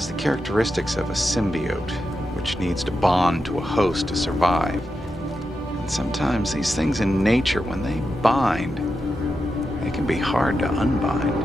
has the characteristics of a symbiote, which needs to bond to a host to survive. And sometimes these things in nature, when they bind, they can be hard to unbind.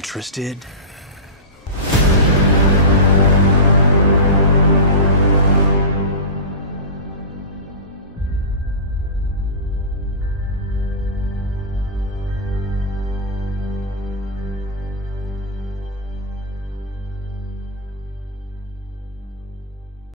Interested?